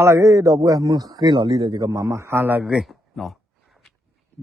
าลาเกดอกบัวมือเกลอลีเดียกมามาฮาลาเกเนาะ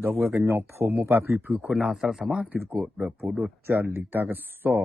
ดอกบัวกันยอพมุปาพีพือคนอาสาสมาคิดกดอปูดจัาลิตากสอ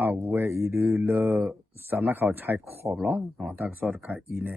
อาเวอีดือเลสำนักข่าวชายขอบล้อเนาะตากสอคาอีเน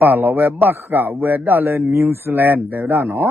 ป่าเราเวบักกะเวด้าเลยนิวซีแลนด์เดียวได้เนาะ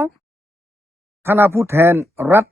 คณะผู้แทนรัฐ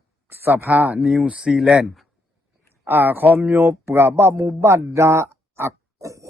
สภานิวซีแลนด์อาคอมโยปกะบ้ามูบัดดาอัโค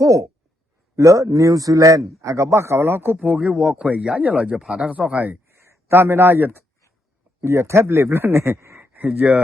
နယူးဇီလန်အာခေါမျိုးပကဘမူဘဒ္ဒါအခု le new zealand aga ba ka la ko pho ge wo khwe ya nya la je pha da so khai ta me na ye ye tablet le ne ye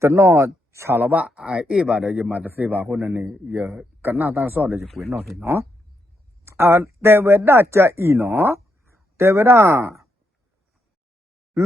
ta no cha la ba ai e ba de ye ma de se ba ho ne ne ye ka na ta so de je pwe no ke no a te we da cha i no te we da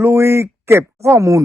ลุยเก็บข้อมูล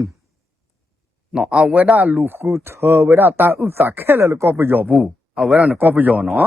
เนาะเอาไว้ได้ลูกคือเธอไว้ได้ตาอุตสาห์แค่แล้วก็ประโยชน์บูเอาไว้ได้ก็ประโยชน์เนาะ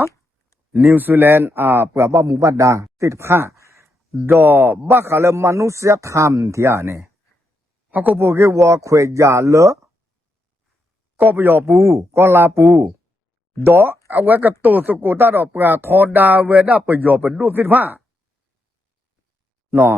นิวซีแลนด์อ่าเปะบะมูบัดดาติดผ้าดอบักะเลมนุษยธรรมที่อะเนี่ยฮะก็บอกว่าขวยยาเลอก็ปยอปูก็ลาปูดอเอาไว้กระตูสกุตาดอกปลาทอดาเวด้าประโยชน์เป็นดูสิผ้าเนาะ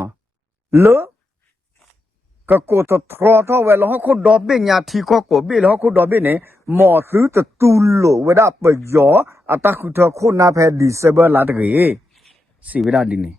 เลก็กูจะทรอเท่าเวลาเขาคุดดอกเบี้ยญาทีข้อกเบี้ยแล้วเขาคุดดอกเบี้ยเนี่ยหมอซื้อจะตูโลเวดาประโยชน์ အတခုထခုနာဖဲဒီစဘလာတကေစီဝဒဒီနေ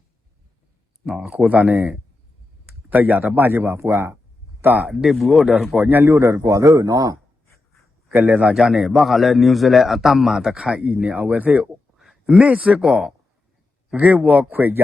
နော်ကိုသားနဲ့တရတပကြပါပွာတာဒေဘူအော်ဒါကောညလျိုဒါကောသောနော်ကလေးသားကြနေဘာခလဲနယူးဇီလန်အတမတခိုင်နေအဝဲစေမေစကောရေဝခွေကြ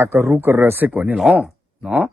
အကရုကရစကောနေလောနော်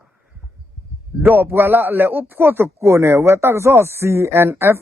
ဒေါ်ပွာလာလေဥပကိုတကိုနေဝဲတက်ဆော CNF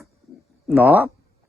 နော်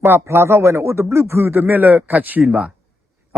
ပါဖလာသောဝဲနော်ဥတဘလူဖူတမဲလခချင်းပါ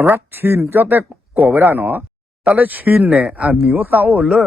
ရတ်ချင်းကြောတဲ့ကောဝဲရနော်တလည်းချင်းနဲ့အမီဝတာအိုလေ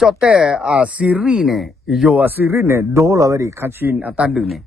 ကြောတဲ့အာစီရီနဲ့ယောအစီရီနဲ့ဒေါ်လာဝဲဒီခချင်းအတန်ဒူနဲ့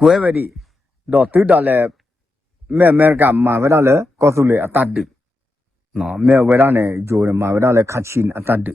ကွဲဝဲဒီတော့တူတလည်းမဲမဲကမာဝဲရလေကောစုလေအတတ်ဒူနော်မဲဝဲရနဲ့ဂျိုနဲ့မာဝဲရလေခချင်းအတတ်ဒူ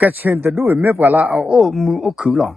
ကချင်းတူမဲပလာအိုမူအခုလား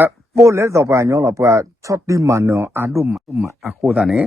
အပိုလဲတော့ပါညောတော့ပါချတ်တိမနောအဒုမမအခုတနဲ့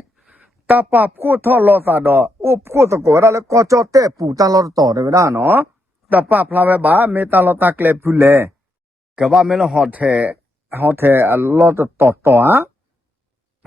တပဖို့ထောလောစာတော့ဥဖို့တကောရလဲကောချတဲ့ပူတလောတော်တယ်ဗျာနော်တပဖလာပဲပါမေတလောတကလေဖူလေကဘာမဲလဟော့တဲ့ဟော့တဲ့အလောတတော်တော်ဟာ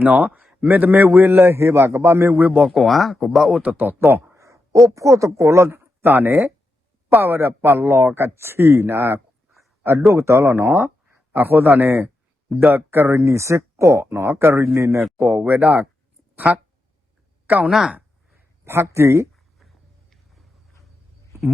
နော်မေတမေဝေလဲဟေပါကဘာမေဝေဘောကောဟာကဘာဥတတော်တော်ဥဖို့တကောလောတာနဲ့ ပဝရပလောကချီနာအဒုတ်တော်လနော်အခေါ်တာနေဒကရဏီစကောနော်ကရဏီနေကောဝေဒဖတ်ကောင်းနာဖတ်ကြီး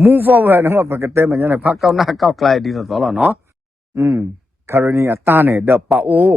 move forward နော်ပကတဲ့မညာနေဖတ်ကောင်းနာကောက်ကြိုက်ဒီဆိုတော်လနော်อืมကရဏီအတားနေဒပအို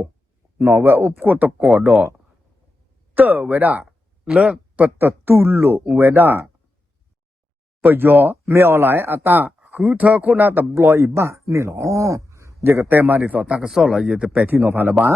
နော်ဝဲဥပကိုတကောတော့တဝေဒလေပတတူလိုဝေဒ ပယောမေအလိုက်အတာခူထခုနာတဘလီဘာနေလော ye ka tema di so ta ka so la ye te pe thi no pha la ba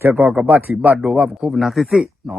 ke ko ka ba thi ba do ba khu na si si no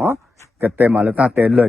ka tema la ta te le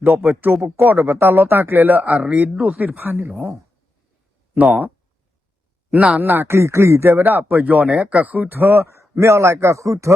di ne do te ba da pe ko se ko bi de ni pe ba ta do ba kha ba le pe yo a si mu do do ba do ba pe pho pe li pe pho di pho sa do pe po mu po me si pha do pe cho pe ko do ba ta lo ta kle le a ri do si pha ni lo no နာနာကလီကလီတဲ့ဗဒပယောနဲ့ကခုထမြောလိုက်ကခုထ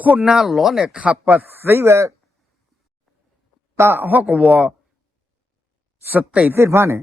ခုနာလောနဲ့ခပ်ပသိဝတာဟောကဝစတေတိဖာနဲ့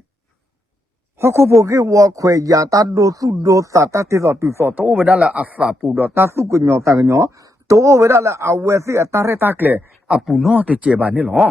ဟောကဘကေဝခွေယာတာဒိုစုဒိုစာတာတိစောတူစောတော့ဝဒလာအစာပူတော့တာစုကညောတာကညော တော့ဝဒလာအဝဲစီအတာရတာကလေအပူနောတကျေပါနေလော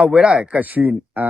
အဝဲရကရှင်အာ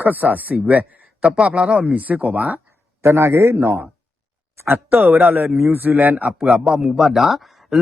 ခဆာစီဝဲတပပလာတော့မီစစ်ကောပါတနာကေနော်အတော့ဝရလေနယူးဇီလန်အပဘမူဘဒါ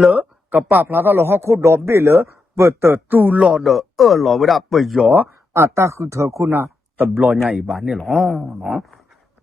လေကပပလာတော့ဟခုဒေါ်ဘေလေပတတူလော်ဒအော်လော်ဝရပယောအတခုထခုနာတဘလညာဤပါနေလောနော်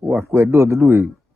ဟိုကွယ်တို့တူ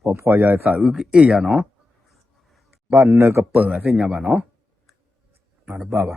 ပေါ်ဖော်ရစာဥအေးရနော်ဘာနကပယ်စညာပါနော်မ နာပါပါ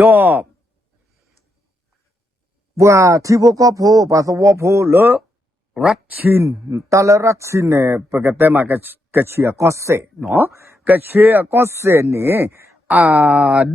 တော့ဘွာတီဘကဖိုပါသဝဖိုလရက်ချင်းတလရက်ချင်းနဲ့ပကတမကချီအကောစေနော်ကချီအကောစေနေအာ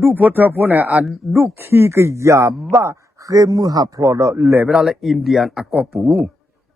ဒုဖိုထဖိုနဲ့အဒုခီကရဘာခေမူဟာဖလော်တော့လေဗရာလေအိန္ဒိယန်အကောပူ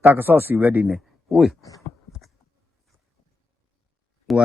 တကဆော့စီဝဲဒီနေဝဲ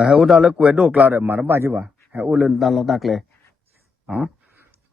ဟိုတာလေကွယ်တော့ကလာတယ်မာရမကြီးပါ ကြည့်ပါဟဲအိုလန်တန်လောတက်လေဟမ်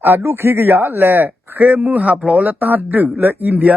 အာဒုခီကရလေခေမှုဟာဖလော်လေတာဒုလေအိန္ဒိယ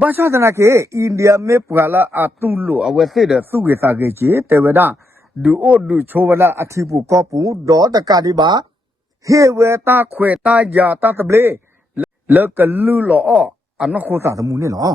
ဘာသာတနာကေအိန္ဒိယမေပကလာအတူလိုအဝဲစစ်တဲ့သူကေစာကေချေတေဝဒဒူအိုဒူချိုဝလာအထီပူကောပူဒေါ်တကတိပါဟေဝဲတာခွေတာယာတာတဘလေလကလူလောအနခိုတာတမှုနေလော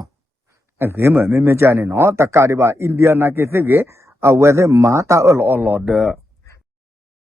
အဲမဲမဲမဲကြနေနော်တကတိပါအိန္ဒိယနာကေစစ်ကေအဝဲတဲ့မာတာအလောလောဒ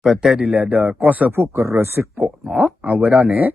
ပတက်ဒီလက်ဒါကော့ဆဖုကရစစ်ကိုနော်အဝရနဲ့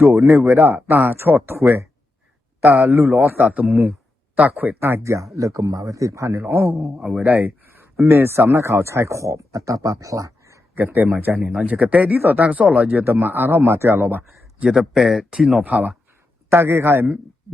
ဒိုနေဝရတာချော့ထွဲတာလူလောတာတမူတာခွေတာကြလကမာဝတိဖာနေလောအဝရအမေစမ်နခေါချိုက်ခေါအတပဖလာကတဲ့မှာကြနေနော်ကတဲ့ဒီတော့တာဆော့လာကြတမအာရောမှာကြလောပါကြတပဲထီနော်ဖာပါတာကေခိုင်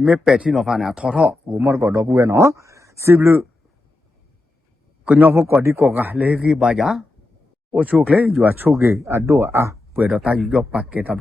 မေပဲထီနော်ဖာနေထော်ထော်ဟိုမော်ကောတော့ဘူးရဲ့နော်စီဘလူကညောဖို့ကော်ဒီကောကလေကြီးပါကြ အိုချိုကလေယူအချိုကေအတော့အာပွေတော့တာယူရပတ်ကေတာ